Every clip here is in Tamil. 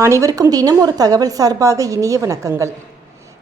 அனைவருக்கும் தினம் ஒரு தகவல் சார்பாக இனிய வணக்கங்கள்.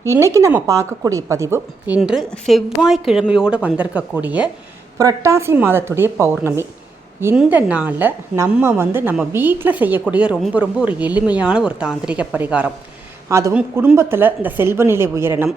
இன்றைக்கி நம்ம பார்க்கக்கூடிய பதிவு இன்று செவ்வாய்க்கிழமையோடு வந்திருக்கக்கூடிய புரட்டாசி மாதத்துடைய பௌர்ணமி. இந்த நாளில் நம்ம வந்து நம்ம வீட்டில் செய்யக்கூடிய ரொம்ப ரொம்ப ஒரு எளிமையான ஒரு தாந்திரிக பரிகாரம். அதுவும் குடும்பத்தில் இந்த செல்வநிலை உயரணும்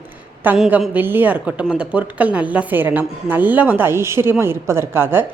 தங்கம் வெள்ளியாக இருக்கட்டும் அந்த பொருட்கள் நல்லா சேரணும் நல்லா வந்து ஐஸ்வர்யமாக இருப்பதற்காக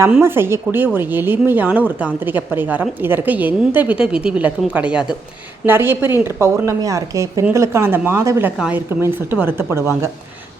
நம்ம செய்யக்கூடிய ஒரு எளிமையான ஒரு தாந்திரிக பரிகாரம். இதற்கு எந்தவித விதிவிலக்கும் கிடையாது. நிறைய பேர் இன்று பௌர்ணமியாக இருக்கே பெண்களுக்கான அந்த மாதவிலக்கு ஆயிருக்குமேன்னு சொல்லிட்டு வருத்தப்படுவாங்க.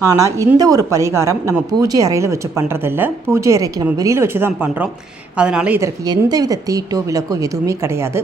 ஆனால் இந்த ஒரு பரிகாரம் நம்ம பூஜை அறையில் வச்சு பண்ணுறதில்ல பூஜை அறைக்கு நம்ம வெளியில் வச்சு தான் பண்ணுறோம் அதனால் இதற்கு எந்தவித தீட்டோ விளக்கோ எதுவுமே கிடையாது.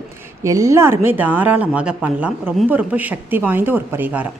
எல்லாருமே தாராளமாக பண்ணலாம். ரொம்ப ரொம்ப சக்தி வாய்ந்த ஒரு பரிகாரம்.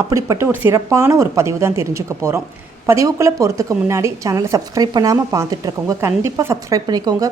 அப்படிப்பட்ட ஒரு சிறப்பான ஒரு பதிவு தான் தெரிஞ்சுக்க போகிறோம் பதிவுக்குள்ளே போகிறதுக்கு முன்னாடி சேனலை சப்ஸ்கிரைப் பண்ணாமல் பார்த்துட்ருக்கோங்க கண்டிப்பாக சப்ஸ்கிரைப் பண்ணிக்கோங்க.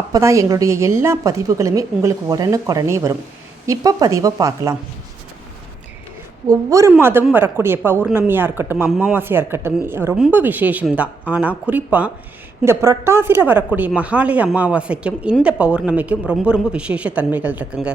அப்போ தான் எங்களுடைய எல்லா பதிவுகளுமே உங்களுக்கு உடனுக்குடனே வரும். இப்போ பதிவை பார்க்கலாம். ஒவ்வொரு மாதமும் வரக்கூடிய பௌர்ணமியாக இருக்கட்டும் அமாவாசையாக இருக்கட்டும் ரொம்ப விசேஷம்தான். ஆனால் குறிப்பாக இந்த புரட்டாசியில் வரக்கூடிய மகாலய அமாவாசைக்கும் இந்த பௌர்ணமிக்கும் ரொம்ப ரொம்ப விசேஷ தன்மைகள் இருக்குங்க.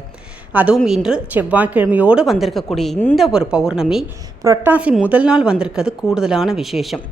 அதுவும் இன்று செவ்வாய்க்கிழமையோடு வந்திருக்கக்கூடிய இந்த ஒரு பௌர்ணமி புரட்டாசி முதல் நாள் வந்திருக்கிறது கூடுதலான விசேஷம்.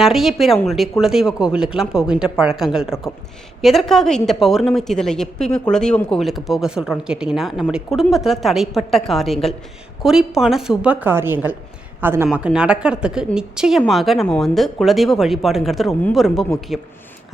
நிறைய பேர் அவங்களுடைய குலதெய்வ கோவிலுக்கெல்லாம் போகின்ற பழக்கங்கள் இருக்கும். எதற்காக இந்த பௌர்ணமி திதியில் எப்பயுமே குலதெய்வம் கோவிலுக்கு போக சொல்கிறோன்னு கேட்டிங்கன்னா நம்முடைய குடும்பத்தில் தடைப்பட்ட காரியங்கள் குறிப்பான சுப காரியங்கள் அது நமக்கு நடக்கிறதுக்கு நிச்சயமாக நம்ம வந்து குலதெய்வ வழிபாடுங்கிறது ரொம்ப ரொம்ப முக்கியம்.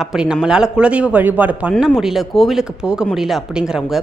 அப்படி நம்மளால் குலதெய்வ வழிபாடு பண்ண முடியல கோவிலுக்கு போக முடியல அப்படிங்கிறவங்க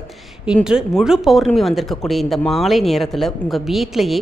இன்று முழு பௌர்ணமி வந்திருக்கக்கூடிய இந்த மாலை நேரத்தில் உங்கள் வீட்டிலையே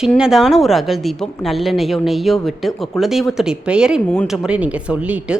சின்னதான ஒரு அகல் தீபம் நல்லெண்ணெய்யோ நெய்யோ விட்டு உங்கள் குலதெய்வத்துடைய பெயரை மூன்று முறை நீங்கள் சொல்லிட்டு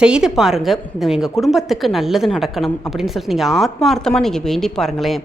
செய்து பாருங்கள் இந்த எங்கள் குடும்பத்துக்கு நல்லது நடக்கணும் அப்படின்னு சொல்லிட்டு நீங்கள் ஆத்மார்த்தமாக நீங்கள் வேண்டி பாருங்களேன்.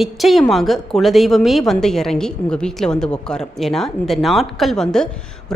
நிச்சயமாக குலதெய்வமே வந்து இறங்கி உங்கள் வீட்டில் வந்து உட்காரும் ஏன்னா இந்த நாட்கள் வந்து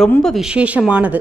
ரொம்ப விசேஷமானது.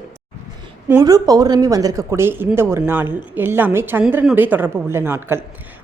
முழு பௌர்ணமி வந்திருக்கக்கூடிய இந்த ஒரு நாள் எல்லாமே சந்திரனுடைய தொடர்பு உள்ள நாட்கள்.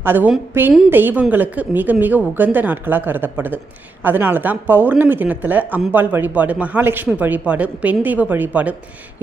அதுவும் பெண் தெய்வங்களுக்கு மிக மிக உகந்த நாட்களாக கருதப்படுது. அதனால தான் பௌர்ணமி தினத்தில் அம்பாள் வழிபாடு மகாலட்சுமி வழிபாடு பெண் தெய்வ வழிபாடு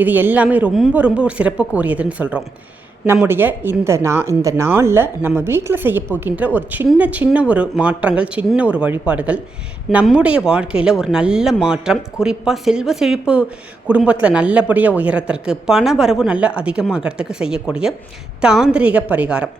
இது எல்லாமே ரொம்ப ரொம்ப ஒரு சிறப்புக்குரியதுன்னு சொல்கிறோம் நம்முடைய இந்த நா இந்த நாளில் நம்ம வீட்டில் செய்ய போகின்ற ஒரு சின்ன சின்ன ஒரு மாற்றங்கள் சின்ன ஒரு வழிபாடுகள் நம்முடைய வாழ்க்கையில் ஒரு நல்ல மாற்றம் குறிப்பாக செல்வ செழிப்பு குடும்பத்தில் நல்லபடியாக உயரத்திற்கு பண வரவு நல்ல அதிகமாகிறதுக்கு செய்யக்கூடிய தாந்திரிக பரிகாரம்.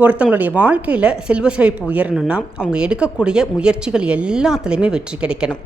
ஒருத்தவங்களுடைய வாழ்க்கையில் செல்வ செழிப்பு உயரணும்னா அவங்க எடுக்கக்கூடிய முயற்சிகள் எல்லாத்துலேயுமே வெற்றி கிடைக்கணும்.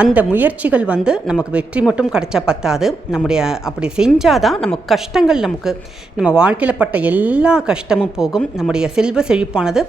அந்த முயற்சிகள் வந்து நமக்கு வெற்றி மட்டும் கிடைச்சா பத்தாது. நம்முடைய அப்படி செஞ்சால் தான் நம்ம கஷ்டங்கள் நமக்கு நம்ம வாழ்க்கையில் பட்ட எல்லா கஷ்டமும் போகும். நம்முடைய செல்வ செழிப்பானது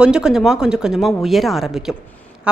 கொஞ்சம் கொஞ்சமாக கொஞ்சம் கொஞ்சமாக உயர ஆரம்பிக்கும்.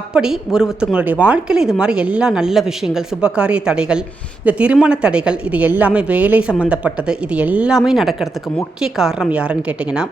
அப்படி ஒருத்தவங்களுடைய வாழ்க்கையில் இது மாதிரி எல்லா நல்ல விஷயங்கள் சுபகாரிய தடைகள் இந்த திருமண தடைகள் இது எல்லாமே வேலை சம்மந்தப்பட்டது இது எல்லாமே நடக்கிறதுக்கு முக்கிய காரணம் யாருன்னு கேட்டிங்கன்னா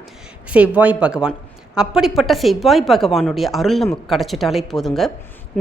செவ்வாய் பகவான். அப்படிப்பட்ட செவ்வாய் பகவானுடைய அருள் நமக்கு கிடச்சிட்டாலே போதுங்க.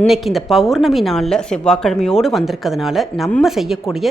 இன்றைக்கி இந்த பௌர்ணமி நாளில் செவ்வாய்க்கிழமையோடு வந்திருக்கிறதுனால நம்ம செய்யக்கூடிய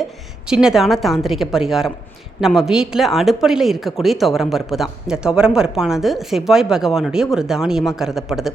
சின்னதான தாந்திரிக பரிகாரம். நம்ம வீட்டில் அடுப்படியில் இருக்கக்கூடிய துவரம்பருப்பு தான். இந்த துவரம்பருப்பானது செவ்வாய் பகவானுடைய ஒரு தானியமாக கருதப்படுது.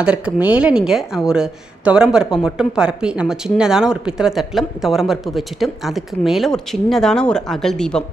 அதற்கு மேலே நீங்கள் ஒரு துவரம்பருப்பை மட்டும் பரப்பி நம்ம சின்னதான ஒரு பித்தளை தட்டில் துவரம்பருப்பு வச்சுட்டு அதுக்கு மேலே ஒரு சின்னதான ஒரு அகல் தீபம்.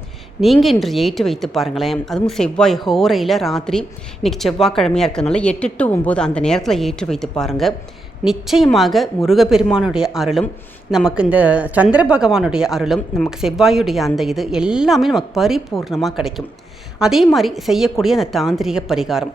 நீங்கள் இன்று ஏற்றி வைத்து பாருங்களேன். அதுவும் செவ்வாய் ஹோரையில் ராத்திரி இன்றைக்கி செவ்வாய்க்கிழமையாக இருக்கிறதுனால எட்டு டு ஒம்பது அந்த நேரத்தில் ஏற்றி வைத்து பாருங்கள் நிச்சயமாக முருகப்பெருமானுடைய அருளும் நமக்கு இந்த சந்திர பகவானுடைய அருளும் நமக்கு செவ்வாயுடைய அந்த இது எல்லாமே நமக்கு பரிபூர்ணமாக கிடைக்கும். அதே மாதிரி செய்யக்கூடிய அந்த தாந்திரிக பரிகாரம்.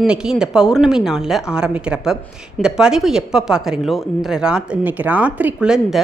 இன்றைக்கி இந்த பௌர்ணமி நாளில் ஆரம்பிக்கிறப்ப இந்த பதிவு எப்போ பார்க்குறீங்களோ இந்த ராத் இன்றைக்கி ராத்திரிக்குள்ளே இந்த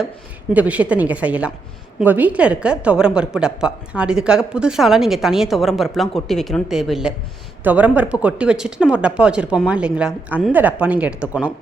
இந்த விஷயத்தை நீங்கள் செய்யலாம். உங்கள் வீட்டில் இருக்க துவரம்பருப்பு டப்பா. அது இதுக்காக புதுசாலாம் நீங்கள் தனியாக துவரம்பருப்புலாம் கொட்டி வைக்கணும்னு தேவையில்லை. துவரம்பருப்பு கொட்டி வச்சுட்டு நம்ம ஒரு டப்பா வச்சுருப்போமா இல்லைங்களா? அந்த டப்பா நீங்கள் எடுத்துக்கணும்.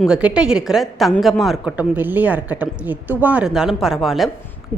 உங்கள் கிட்டே இருக்கிற தங்கமாக இருக்கட்டும் வெள்ளியாக இருக்கட்டும் எதுவாக இருந்தாலும் பரவாயில்ல.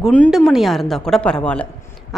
குண்டுமணியாக இருந்தால் கூட பரவாயில்ல.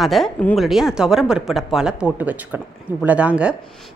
அதை உங்களுடைய துவரம்பருப்பு டப்பாவில் போட்டு வச்சுக்கணும். இவ்வளோதாங்க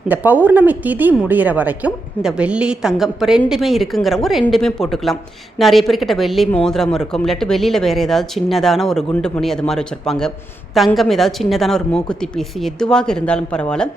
இந்த பௌர்ணமி திதி முடிகிற வரைக்கும் இந்த வெள்ளி தங்கம் இப்போ ரெண்டுமே இருக்குங்கிறவங்க ரெண்டுமே போட்டுக்கலாம். நிறைய பேர்கிட்ட வெள்ளி மோதிரம் இருக்கும். இல்லாட்டி வெளியில் வேறு ஏதாவது சின்னதான ஒரு குண்டு மணி அது மாதிரி வச்சுருப்பாங்க. தங்கம் ஏதாவது சின்னதான ஒரு மூக்குத்தி பீஸ் எதுவாக இருந்தாலும் பரவாயில்ல.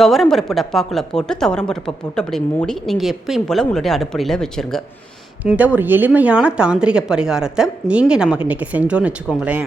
துவரம்பருப்பு டப்பாக்குள்ளே போட்டு துவரம்பருப்பை போட்டு அப்படி மூடி நீங்கள் எப்பயும் போல் உங்களுடைய அடுப்படியில் வச்சுருங்க. இந்த ஒரு எளிமையான தாந்திரிக பரிகாரத்தை நீங்கள் நமக்கு இன்றைக்கி செஞ்சோன்னு வச்சுக்கோங்களேன்.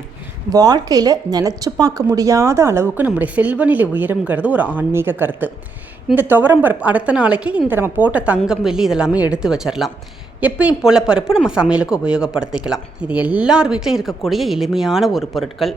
வாழ்க்கையில் நினச்சி பார்க்க முடியாத அளவுக்கு நம்முடைய செல்வநிலை உயருங்கிறது ஒரு ஆன்மீக கருத்து. இந்த துவரம்பருப்பு அடுத்த நாளைக்கு இந்த நம்ம போட்ட தங்கம் வெள்ளி இதெல்லாமே எடுத்து வச்சிடலாம் எப்பயும் போல பருப்பு நம்ம சமையலுக்கு உபயோகப்படுத்திக்கலாம். இது எல்லார் வீட்லையும் இருக்கக்கூடிய எளிமையான ஒரு பொருட்கள்.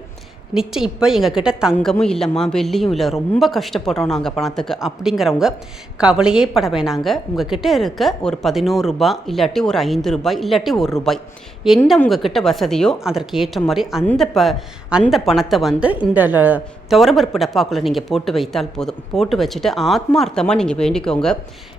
நிச்சயம் இப்போ எங்ககிட்ட தங்கமும் இல்லைம்மா வெள்ளியும் இல்லை. ரொம்ப கஷ்டப்படுறோம் நாங்கள் பணத்துக்கு. அப்படிங்கிறவங்க கவலையே பட வேணாங்க. உங்ககிட்ட இருக்க ஒரு பதினோரு ரூபாய் இல்லாட்டி ஒரு ஐந்து ரூபாய் இல்லாட்டி ஒரு ரூபாய். என்ன உங்ககிட்ட வசதியோ அதற்கு ஏற்ற மாதிரி அந்த ப அந்த பணத்தை வந்து இந்த ல- துவரம்பருப்பு டப்பாக்குள்ளே நீங்கள் போட்டு வைத்தால் போதும். போட்டு வச்சுட்டு ஆத்மார்த்தமாக நீங்கள் வேண்டிக்கோங்க.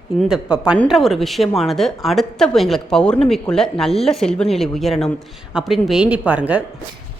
இந்த ப பண்ணுற ஒரு விஷயமானது அடுத்த எங்களுக்கு பௌர்ணமிக்குள்ளே நல்ல செல்வநிலை உயரணும். அப்படின்னு வேண்டி பாருங்கள்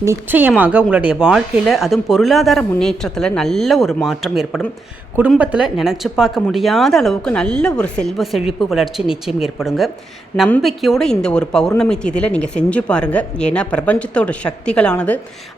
நிச்சயமாக உங்களுடைய வாழ்க்கையில் அதுவும் பொருளாதார முன்னேற்றத்தில் நல்ல ஒரு மாற்றம் ஏற்படும். குடும்பத்தில் நினச்சி பார்க்க முடியாத அளவுக்கு நல்ல ஒரு செல்வ செழிப்பு வளர்ச்சி நிச்சயம் ஏற்படுங்க. நம்பிக்கையோடு இந்த ஒரு பௌர்ணமி தேதியில் நீங்கள் செஞ்சு பாருங்கள் ஏன்னா பிரபஞ்சத்தோட சக்திகளானது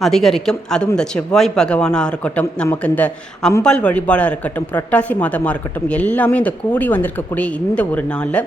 அதிகரிக்கும். அதுவும் இந்த செவ்வாய் பகவானாக இருக்கட்டும் நமக்கு இந்த அம்பாள் வழிபாடாக இருக்கட்டும் புரட்டாசி மாதமாக இருக்கட்டும் எல்லாமே இந்த கூடி வந்திருக்கக்கூடிய இந்த ஒரு நாளில்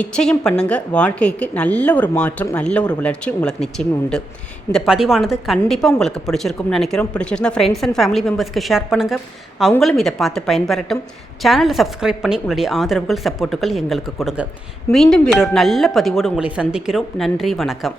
நிச்சயம் பண்ணுங்கள் வாழ்க்கைக்கு நல்ல ஒரு மாற்றம் நல்ல ஒரு வளர்ச்சி உங்களுக்கு நிச்சயம் உண்டு. இந்த பதிவானது கண்டிப்பாக உங்களுக்கு பிடிச்சிருக்கும்னு நினைக்கிறோம். பிடிச்சிருந்தா ஃப்ரெண்ட்ஸ் அண்ட் ஃபேமிலி மெம்பர்ஸ்க்கு ஷேர் பண்ணுங்கள் அவங்களும் இதை பார்த்து பயன்பெறட்டும். சேனலை சப்ஸ்கிரைப் பண்ணி உங்களுடைய ஆதரவுகள் சப்போர்ட்டுகள் எங்களுக்கு கொடுங்க. மீண்டும் வேறொரு நல்ல பதிவோடு உங்களை சந்திக்கிறோம். நன்றி வணக்கம்.